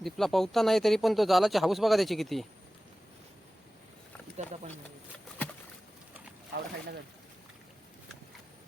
दीपला पावता नाही तरी पण तो जालाची हाऊस बघा त्याची किती.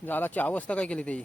जालाची अवस्था काय केली त्याची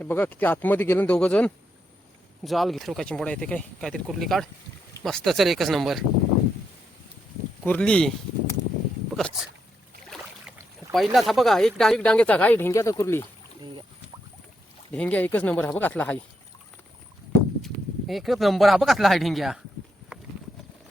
हे बघा किती आतमध्ये गेलं दोघं जण. जाल घेतलो का चिंबोडा येते काय? काहीतरी कुर्ली काढ. मस्त चल एकच नंबर. कुर्ली. बघच. पहिलाच हा बघा एक डांग एक डांगेचा काय ढेंग्याचा कुर्ली. ढेंग्या. एकच नंबर हा बघ असला हाय. एकच नंबर. हा असला हाय ढेंग्या.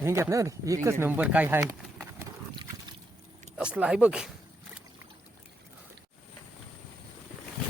ढेंग्यात ना एकच नंबर काय हाय. असला आहे बघ.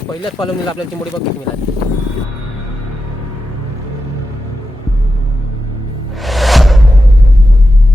पहिल्याच पालवणीला आपल्याला चिंबोडी बघ किती मिळाली.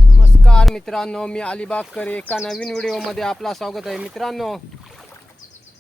नमस्कार मित्रांनो मी अलिबागकर. एका नवीन व्हिडिओमध्ये आपला स्वागत आहे. मित्रांनो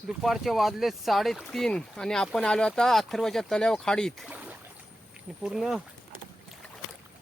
दुपारचे वाजले साडेतीन आणि आपण आलो आता अथर्वाच्या तल्यावर खाडीत. आणि पूर्ण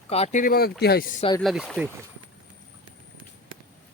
काटेरी बघा किती आहे साईडला दिसतोय.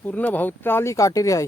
पूर्ण भोवताली काटेरी आहे.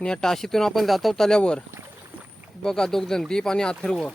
आणि या टाशीतून आपण जातो तल्यावर बघा दोघजण दीप आणि अथर्व.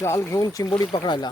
जाल घेऊन चिंबोडी पकडायला.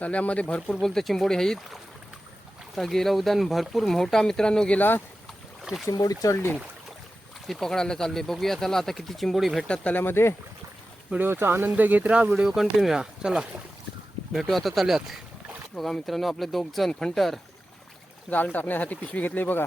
तल्यामध्ये भरपूर बोलते चिंबोडी आहेत. तर गेला उद्यान भरपूर मोठा मित्रांनो गेला. ते चिंबोडी चढली. ती पकडायला चालली. बघूया त्याला आता किती चिंबोडी भेटतात तल्यामध्ये व्हिडिओचा आनंद घेत राहा व्हिडिओ कंटिन्यू राहा. चला भेटू आता तल्यात बघा मित्रांनो आपले दोघजण फंटर जाल टाकण्यासाठी पिशवी घेतली बघा.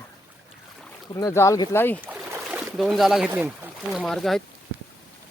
पूर्ण जाल घेतला दोन जाला घेतली. मार्ग आहेत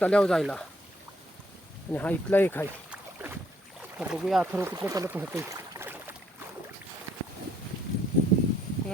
तल्यावर जायला. आणि हा इथला एक आहे. बघूया अथर्व कुठलं तल्यात होते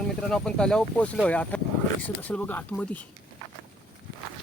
मित्रांनो आपण तल्यावर पोचलो आहे आता दिसत असेल बघा आतमध्ये.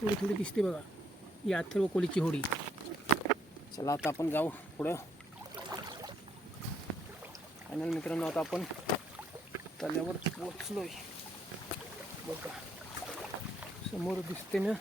थोडी थोडी दिसते बघा. ही अथर्व कोळीची होडी. चला आता आपण जाऊ पुढं. फायनल मित्रांनो आता आपण तल्यावर पोचलो बघा. समोर दिसते ना?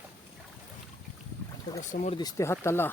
बघा समोर दिसते हा तला.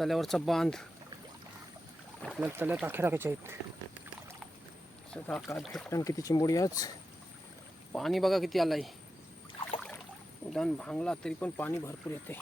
तल्यावरचा बांध. आपल्याला तल्यात आखे टाकायचे आहेत. सध्या काय भेटण किती चिंबोडी आज? पाणी बघा किती आलंय. उदान भांगला तरी पण पाणी भरपूर येते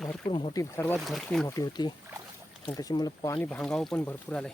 भरपूर मोठी सर्वात भरपूर मोठी होती. आणि त्याच्यामुळे पाणी भांगावं पण भरपूर आलंय.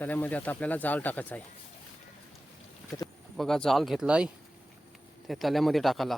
तल्यामध्ये आता आपल्याला जाळ टाकायचा आहे. तर बघा जाळ घेतलाय. ते तल्यामध्ये टाकाला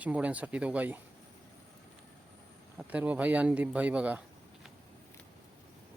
चिंबोड्यांसाठी दोघाही. अथर्व भाई आणि दीप भाई बघा.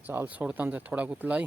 जाल सोडताना थोडा गुतलाय.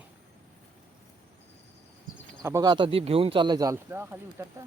हा बघा आता दीप घेऊन चाललाय जाल जा खाली उतरता?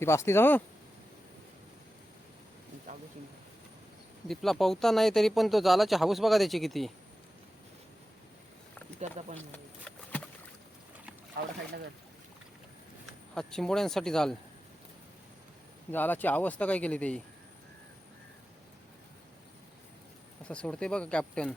दीप असती चिंब दीपला पावता नाही तरी पण तो जालाची हाऊस बघा त्याची किती. पण हा चिंबोड्यांसाठी जाल. जालाची अवस्था काय केली ते असं सोडते बघा कॅप्टन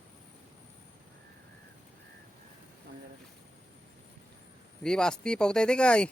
दीप असती पावता येते काय?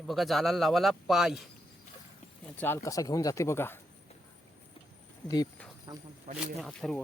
हे बघा जालाला लावाला पाय. जाल कसा घेऊन जाते बघा. दीप. अथर्व.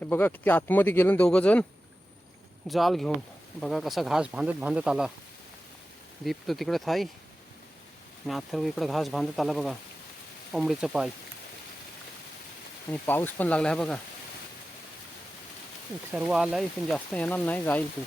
हे बघा किती आतमध्ये गेलं दोघं जण जाल घेऊन. बघा कसा घास बांधत बांधत आला. दीप तो तिकडे थाई. आणि अथर्व इकडे घास बांधत आला बघा. कोंबडीचं पाय. आणि पाऊस पण लागला आहे बघा. एक सर्व आलाय पण जास्त येणार नाही जाईल तू.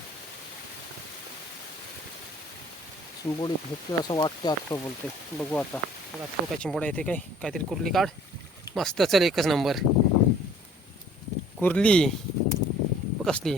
चिंबोडी भेटते असं वाटतं आता बोलते बघू आता. बघा तो काय चिंबोडा येते काय? काहीतरी कुर्ली काढ. मस्त चल एकच नंबर. कुर्ली. बघ कसली?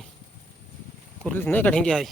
कुर्ली नाही का ढेंगी आहे?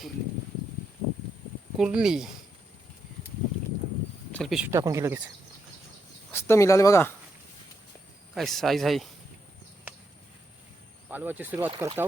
कुर्ली. चल पिशवी टाकून घे लगेच. मस्त मिळाले बघा. काय साईज आहे. पालवाची सुरुवात करता.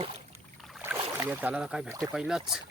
या दालाला काय भेटते पहिलाच.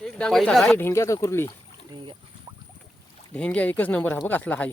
ढेंग्या का कुर्ली? ढेंग्या. ढेंग्या एकच नंबर हा बघ असला हाय.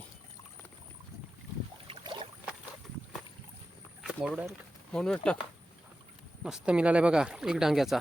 मोडू डायरेक्ट टाक. मस्त मिळालाय बघा एक डांग्याचा.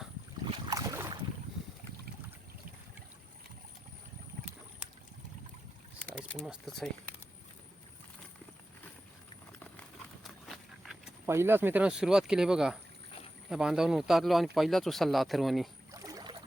साईज पण मस्तच आहे. पहिलाच मित्रांनो सुरुवात केली बघा. या बांधावरून उतारलो आणि पहिलाच उचलला अथर्वनी.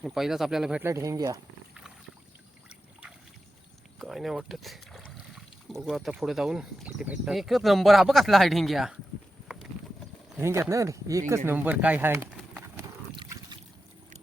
पहिलाच आपल्याला भेटला ढेंग्या काय नाही वाटत. बघू आता पुढे जाऊन किती भेटतात. एकच नंबर हा बघ असला आहे ढेंग्या ढेंग्यात ना एकच. नंबर काय आहे.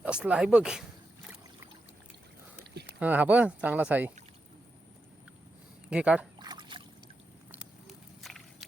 असला आहे बघ. हां हा बघ चांगलाच आहे. घे काढ.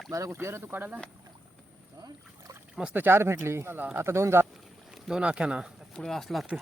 मला कुठली रे तू काढायला? मस्त चार भेटली. आता दोन जा दोन आख्याना. पुढे असला तर.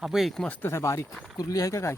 हा बघ एक मस्तच आहे बारीक कुर्ली आहे का काय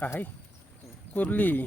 काय आहे? कुर्ली।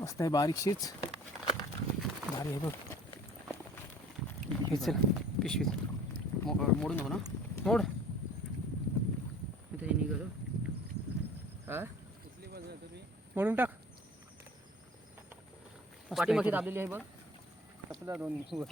मस्त आहे बारीकशीच भारी आहे बघ। हे चल पिशवी मो- मोडून नको ना। मोड। इथं हे? निघालो मोडून टाक. मस्त. दाबलेली आहे बघ. आपला दोन बघू.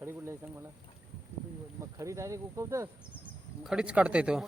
खडी कुठली सांग मला. मग खडी डायरेक्ट उकवतस? खडीच काढता येतो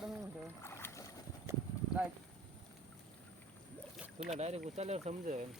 काय? तुला डायरेक्ट उचलल्यावर समजेल.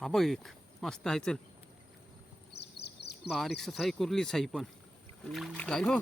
हा बघ एक. मस्त आहे चल. बारीकच आहे कुर्लीच आहे पण. जाईल हो.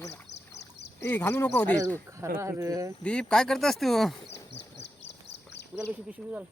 ए घालू नको दीप. खरा रे. दीप काय करतास तू? उचल पिशवी पिशवी उचल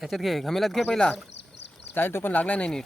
ह्याच्यात घे घमेलात घे पहिला. जाईल तो पण लागला नाही नीट.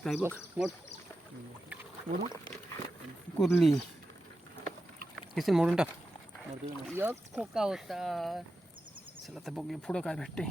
मस्त आहे बघ मोड कुर्ली. किसन मोडून टाक. एक खोका होता. चला आता बघूया पुढं काय भेटते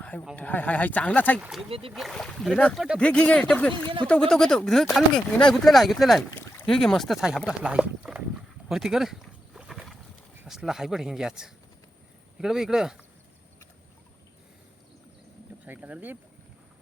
हाय. हाय हाय हाय चांगलाच आहे. घे घे घे टप घे. गुतो गुतो गुतो घे खालून घे. नाही गुतलेला आहे गुतलेला आहे. घे घे मस्तच आहे हा बघ असला आहे. वरती कर. असला आहे बघ हिंग्याच इकडं बघ इकडं. साईडला कर दीप.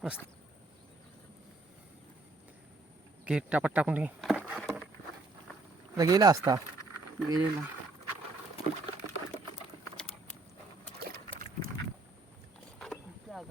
मस्त. घे टापट टाकून घे आता गेला असता. गेलेला.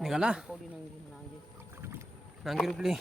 निघाला? नांगी रुपली.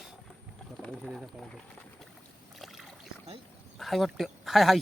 हाय वाटतं. हाय हाय.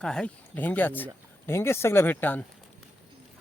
काय हाय? ढेंग्याच ढेंगेच सगळं भेटतान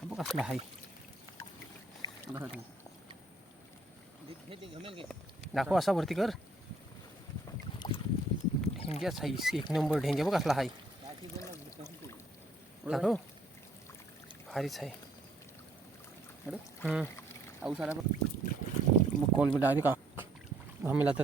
बघ असला हाय. दाखव असा वरती कर. ढेंग्याच हाय एक नंबर ढेंग्या बघ असला हाय. दाखव भारीच आहे. पाऊस आला बघ मग कॉल डायरेक्ट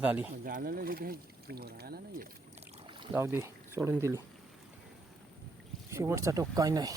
आली. नाही तिथे. राहणार नाही जाऊ दे सोडून दिली. शेवटचा टोक काय नाही.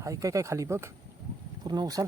हाय काय काय खाली बघ. पूर्ण उसाल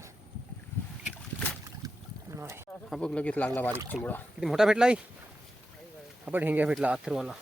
नाही. हा बघ लगेच लागला बारीक चिमुळा. किती मोठा भेटला हा बघ ढेंग्या भेटला अथर्वला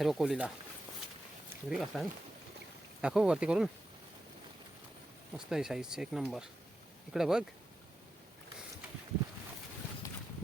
अथर्व कोलीला आहे दाखव वरती करून. मस्त आहे साईज एक नंबर इकडे बघ.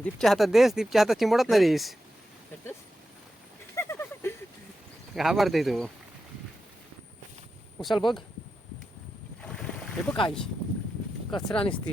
दीपच्या हातात देस दीपच्या हातात चिंबडत नाही देस. घाबरते तू. उचल बघ. हे बघ काय कचरा निसते.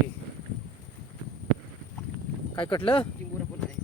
काय कटलं चिंबोरा पण आहे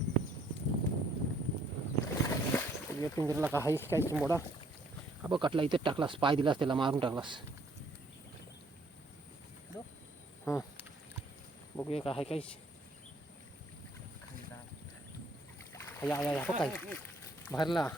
या पिंजऱ्याला काय काय चिंबोडा हा बघ कटला इथे टाकलास पाय दिलास त्याला मारून टाकलास. हां. बघूया काय आहे काय? या या बघ काय भरला.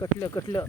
कटलं कटलं.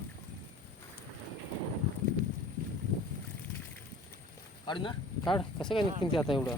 काढू ना. काढ. कसं काय निघतील ते आता एवढं?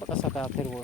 बघ कसा काय फिरवं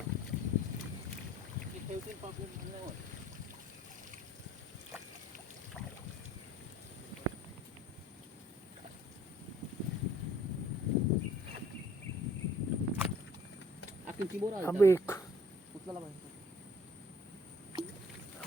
एक.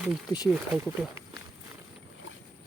बघ कशी एक आहे कुठं?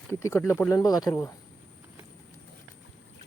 किती कटलं पडलं बघ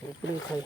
इकडे एक आहे.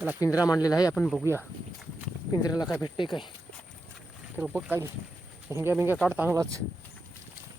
चला पिंजरा मांडलेला आहे आपण बघूया. पिंजऱ्याला काय भेटते काय? तर बघ काही भिंग्या भिंग्या काढ चांगलाच.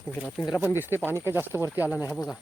पिंजरा पिंजरा पण दिसते पाणी काही जास्त वरती आलं नाही हा बघा.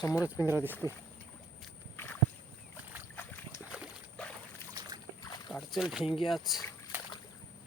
समोरच पिंजरा दिसते काढचल ठेंग्याच.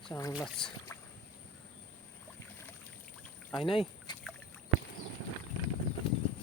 चांगलाच. आहे नाही?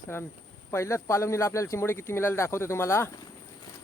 तर पहिल्याच पालवणीला आपल्याला चिंबोडी किती मिळाले दाखवतो तुम्हाला.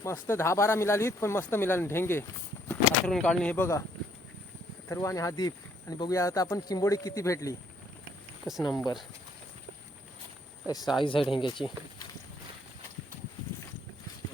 मस्त दहा बारा मिळालीत पण मस्त मिळाले ढेंगे अथरून काढणे हे बघा. अथर्व आणि हा दीप. आणि बघूया आता आपण चिंबोडी किती भेटली. कस नंबर. साईज आहे ढेंग्याची.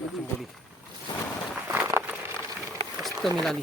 चिंबोडी मस्त मिळाली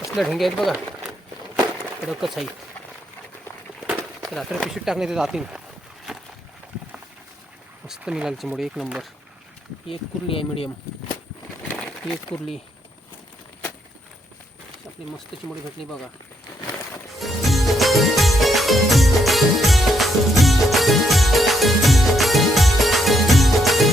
कसल्या ढेंग्या आहेत बघा. कडकच आहे. रात्र पिशवीत टाकणे जातील मस्त मिळाली चिंबोडी एक नंबर. एक कुर्ली आहे मिडियम एक कुर्ली. आपली मस्त चिंबोडी भेटली बघा.